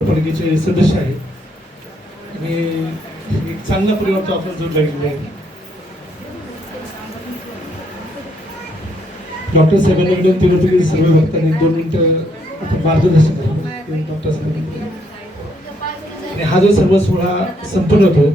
पालिकेचे सदस्य आहे आणि एक चांगला परिवर्तन आपण आपला जोडला गेलेला आहे. डॉक्टर साहेबांना विनंती होती सर्व भक्तांनी दोन मिनिटं आपण मार्गदर्शन करावं डॉक्टर साहेबांनी. आणि हा जो सर्व सोहळा संपन्न होतो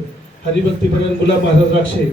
हरिभक्तीपरायण गुलाब महाराज राक्षे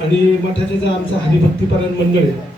आणि मठाचे जे आमचं हरिभक्तीपरायण मंडळ आहे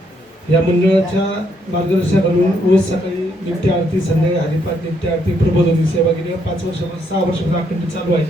या मंडळाच्या मार्गदर्शनाखालून रोज सकाळी नित्य आरती संध्याकाळी हरिपाठ नित्य आरती प्रबोधनी सेवा गेल्या पाच वर्षापासून सहा वर्षापासून अखंड चालू आहे.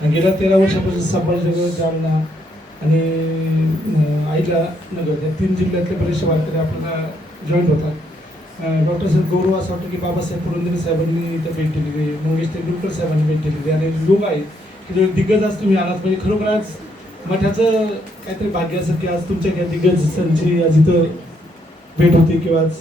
आणि गेल्या तेरा वर्षापासून संभाजीनगर जालना आणि आईला नगर या तीन जिल्ह्यातले बरेचसे वारकरी आपल्याला जॉईन होतात. डॉक्टर साहेब गौरव असं वाटतं की बाबासाहेब पुरंदरे साहेबांनी इथं भेट दिलेली आहे. मंगेश तेंडुलकर साहेबांनी भेट दिलेली आणि लोक आहेत की जो दिग्गज आज तुम्ही आलात. म्हणजे खरोखर आज मठाचं काहीतरी भाग्यासारखी आज तुमच्या दिग्गज संची आज इथं भेट होती किंवा आज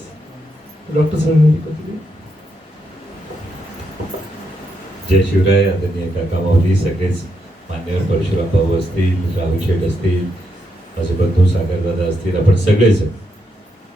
डॉक्टर सरांनी जय शिवराय आदरणीय काका माऊली सगळेच मान्यवर परशुराम भाऊ असतील राहुल शेठ असतील माझे बंधू सागरदादा असतील आपण सगळेच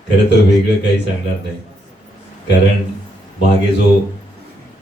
खरं तर वेगळं काही सांगणार नाही. कारण मागे जो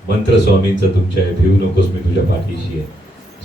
मंत्र स्वामींचा तुमच्या आहे भिवू नकोस मी तुझ्या पाठीशी आहे.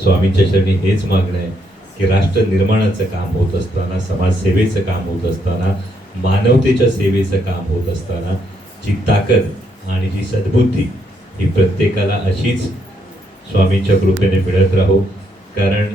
स्वामींच्या चरणी हेच मागणं आहे की राष्ट्र निर्माणाचं काम होत असताना समाजसेवेचं काम होत असताना मानवतेच्या सेवेचं काम होत असताना जी ताकद आणि जी सद्बुद्धी ही प्रत्येकाला अशीच स्वामींच्या कृपेने मिळत राहो. कारण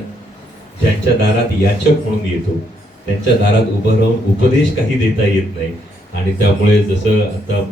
ज्यांच्या दारात याचक म्हणून येतो त्यांच्या दारात उभं राहून उपदेश काही देता येत नाही. आणि त्यामुळे जसं आता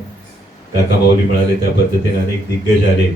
काका माऊली म्हणाले त्या पद्धतीने अनेक दिग्गज आले.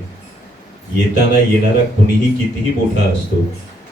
येताना येणारा कुणीही कितीही मोठा असतो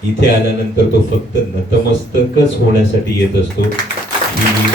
इथे आल्यानंतर तो फक्त नतमस्तकच होण्यासाठी येत असतो.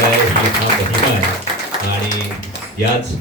आहे ही आणि याच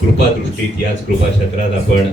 कृपादृष्टीत याच कृपाचक्रात आपण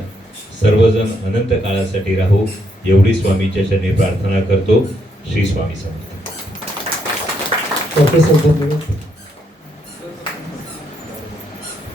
सर्वजण अनंत काळासाठी राहू एवढी स्वामीच्या चरणी प्रार्थना करतो श्री स्वामी समर्थ.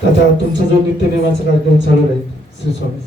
आता तुमचा जो नित्य नियमाचा कार्यक्रम चालू राहील श्री स्वामी